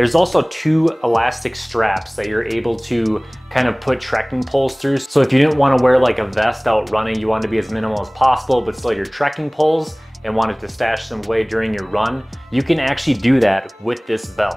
There's also two elastic straps that you're able to kind of put trekking poles through. So if you didn't want to wear like a vest out running, you wanted to be as minimal as possible, but still your trekking poles and wanted to stash them away during your run, you can actually do that with this belt.